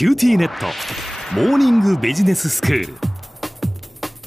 QTnet。モーニングビジネススクール。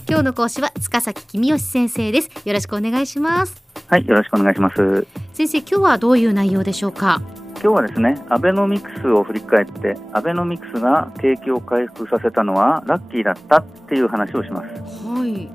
今日の講師は塚崎君吉先生です。よろしくお願いします。はい、よろしくお願いします。先生今日はどういう内容でしょうか？今日はですね、アベノミクスを振り返って、アベノミクスが景気を回復させたのはラッキーだったっていう話をします。はい。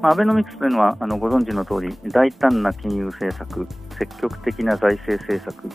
まあ、アベノミクスというのはあのご存知の通り、大胆な金融政策、積極的な財政政策、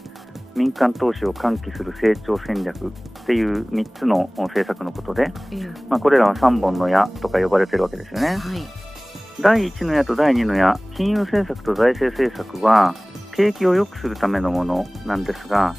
民間投資を喚起する成長戦略っていう3つの政策のことで、ええ。まあ、これらは3本の矢とか呼ばれてるわけですよね。はい。第1の矢と第2の矢、金融政策と財政政策は景気を良くするためのものなんですが、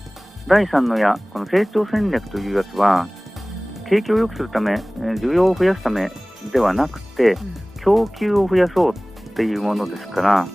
第3の矢、この成長戦略というやつは、景気を良くするため、えー需要を増やすためではなくて、供給を増やそうっていうものですから、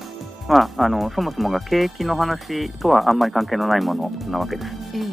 まあ、あのそもそもが景気の話とはあんまり関係のないものなわけです。え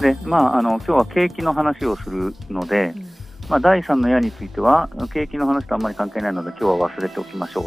え。で、まあ、あの今日は景気の話をするので、うん。まあ、第3の矢については、景気の話とあんまり関係ないので、今日は忘れておきましょう。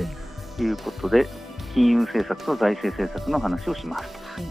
ええ。ということで金融政策と財政政策の話をします。はい。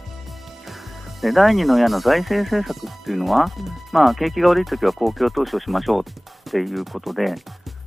で第2の矢の財政政策っていうのは、うん。まあ、景気が悪い時は公共投資をしましょうっていうことで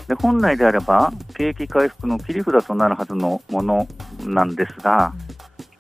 で本来であれば景気回復の切り札となるはずのものなんですが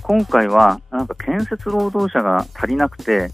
今回はなんか建設労働者が足りなくて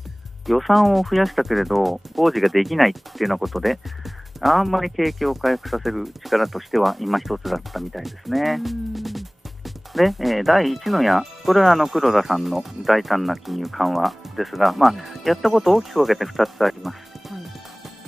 予算を増やしたけれど工事ができないっていうようなことであんまり景気を回復させる力としては今一つだったみたいですね。うんで、えー第1の矢、これはあの黒田さんの大胆な金融緩和ですが、まあ、やったことを大きく分けて2つあります。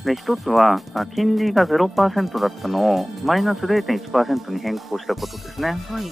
はいで1つは、あ金利が0%だったのをマイナス0.1%に変更したことですね。はい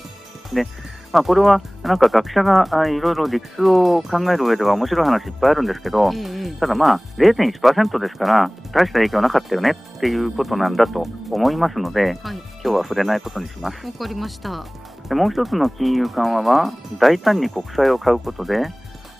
まあ、これはなんか学者があいろいろ理屈を考える上では面白い話いっぱいあるんですけど、ええただまあ0.1%ですから大した影響なかったよねっていうことなんだと思いますので、はい今日は触れないことにします。わかりましたでもう一つの金融緩和は大胆に国債を買うことで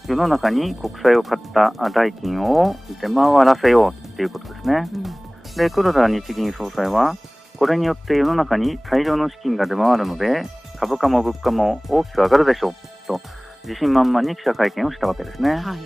世の中に国債を買ったあ代金を出回らせようっていうことですね。うんで黒田日銀総裁はこれによって世の中に大量の資金が出回るので株価も物価も大きく上がるでしょうと自信満々に記者会見をしたわけですね。はい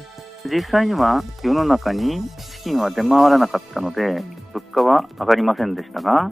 実際には世の中に資金は出回らなかったので物価は上がりませんでしたが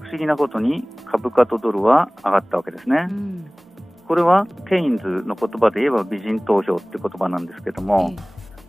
不思議なことに株価とドルは上がったわけですね。うんこれはケインズの言葉で言えば美人投票って言葉なんですけども、え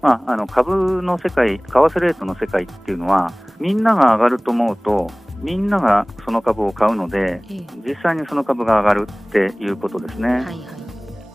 まあ、あの株の世界、為替レートの世界っていうのは、みんなが上がると思うと、みんながその株を買うので、ええ実際にその株が上がるっていうことですね。はいはい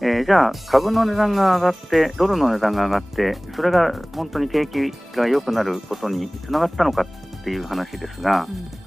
えーじゃあ、株の値段が上がって、ドルの値段が上がって、それが本当に景気が良くなることにつながったのかっていう話ですが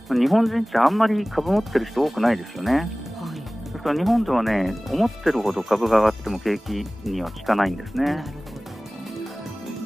う、ん日本人ってあんまり株持ってる人多くないですよね。はいですから日本ではね、思ってるほど株が上がっても景気には効かないんですね。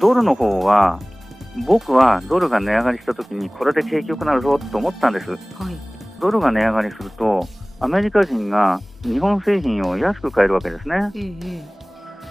ドルの方は、僕はドルが値上がりしたときに、これで景気良くなるぞと思ったんです。はいドルが値上がりすると、アメリカ人が日本製品を安く買えるわけですね。えええ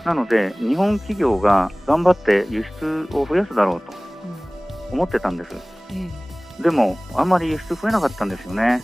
なので、日本企業が頑張って輸出を増やすだろうとえ思ってたんです。うんえでも、あんまり輸出増えなかったんですよね。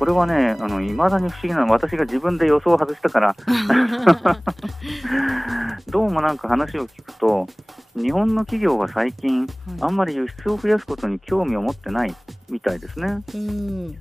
これはね、あの、未だに不思議なの、私が自分で予想を外したから、どうもなんか話を聞くと、日本の企業は最近、えあんまり輸出を増やすことに興味を持ってないみたいですね。うん。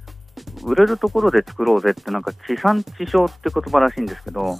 売れるところで作ろうぜって、なんか地産地消って言葉らしいんですけど、は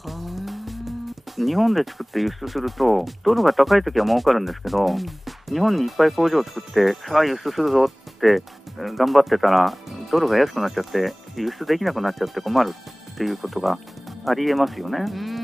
日本で作って輸出すると、ドルが高い時は儲かるんですけあど、うん日本にいっぱい工場を作って、さあ輸出するぞってえー頑張ってたら、ドルが安くなっちゃって、輸出できなくなっちゃって困るっていうことがありえますよね。うん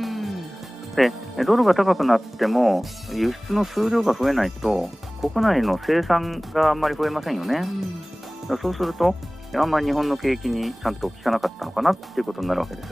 で、ドルが高くなっても、輸出の数量が増えないと、国内の生産があんまり増えませんよね。うんそうすると、あんまり日本の景気にちゃんと効かなかったのかなっていうことになるわけです。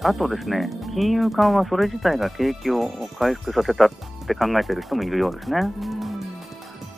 あとですね、金融緩和それ自体が景気を回復させたって考えている人もいるようですね。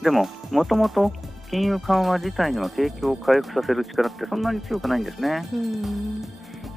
うんでも、もともと金融緩和自体には景気を回復させる力ってそんなに強くないんですね。うん。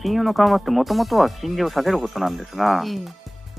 金融の緩和ってもともとは金利を下げることなんですが、え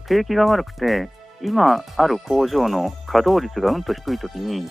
景気が悪くて、今ある工場の稼働率がうんと低いときに、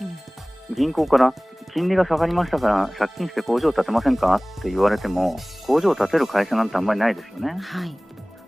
うん。銀行から金利が下がりましたから借金して工場を建てませんか？って言われても工場を建てる会社なんてあんまりないですよね。はい。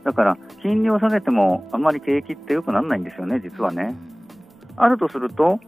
だから金利を下げてもあんまり景気って良くならないんですよね実はね。あるとすると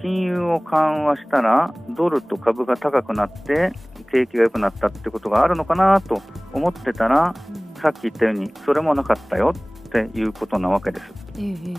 金融を緩和したらドルと株が高くなって景気が良くなったってことがあるのかなと思ってたらさっき言ったようにそれもなかったよっていうことなわけです。ええ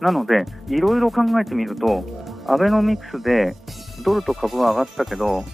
なのでいろいろ考えてみるとアベノミクスでドルと株は上がったけど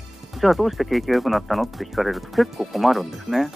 じゃあどうして景気が良くなったのって聞かれると結構困るんですね。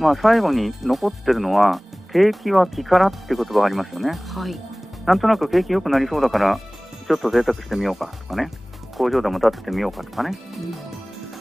まあ最後に残ってるのは景気は気からっていう言葉がありますよね。はいなんとなく景気良くなりそうだからちょっと贅沢してみようかとかね。工場でも建ててみようかとかね。うん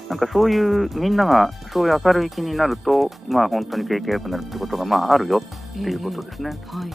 なんかそういうみんながそういう明るい気になるとまあ本当に景気が良くなるってことがまああるよっていうことですね。はい。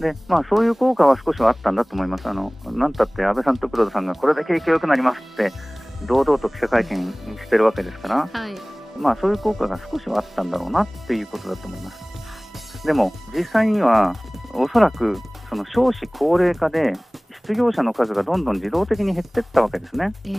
でまあ、そういう効果は少しはあったんだと思います、あのなんたって安倍さんと黒田さんがこれで景気が良くなりますって、堂々と記者会見してるわけですから、はい。まあ、そういう効果が少しはあったんだろうなっていうことだと思います。でも、実際には、おそらくその少子高齢化で、失業者の数がどんどん自動的に減っていったわけですね。ええ。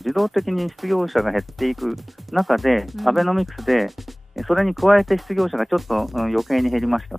自動的に失業者が減っていく中で、うん。アベノミクスで、それに加えて失業者がちょっと、うん余計に減りました。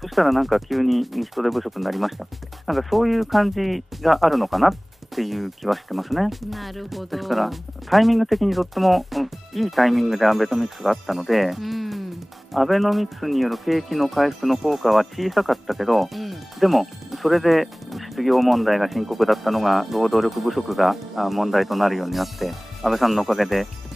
そしたらなんか急に人手不足になりました。って、なんかそういう感じがあるのかなっていう気はしてますね。なるほど。ですから、タイミング的にとっても、うんいいタイミングでアベノミクスがあったので、うん。アベノミクスによる景気の回復の効果は小さかったけど、ええ。でもそれで失業問題が深刻だったのが、労働力不足があ問題となるようになって、安倍さんのおかげで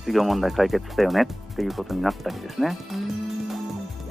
失業問題解決したよねっていうことになったりですね。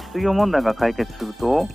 失業問題が解決すると、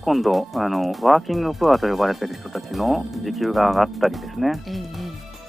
今度あの、ワーキングプアと呼ばれている人たちの時給が上がったりですね、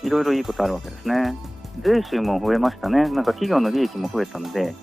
いろいろいいことあるわけですね。税収も増えましたね、なんか企業の利益も増えたので、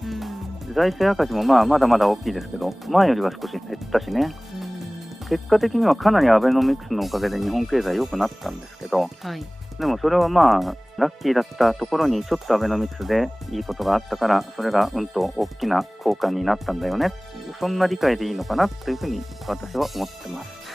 財政赤字もまあまだまだ大きいですけど、前よりは少し減ったしね、うん結果的にはかなりアベノミクスのおかげで日本経済良くなったんですけど、はい。でもそれはまあ、ラッキーだったところにちょっとアベノミクスでいいことがあったから、それがうんと大きな効果になったんだよね。そんな理解でいいのかなというふうに私は思ってます。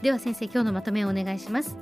では先生今日のまとめをお願いします。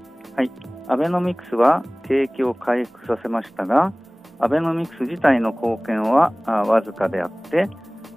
アベノミクスは景気を回復させましたが、アベノミクス自体の貢献はあわずかであって、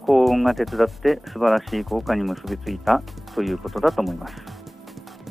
幸運が手伝って素晴らしい効果に結びついたということだと思います。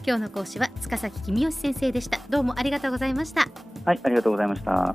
今日の講師は塚崎君吉先生でしたどうもありがとうございましたはい、ありがとうございました。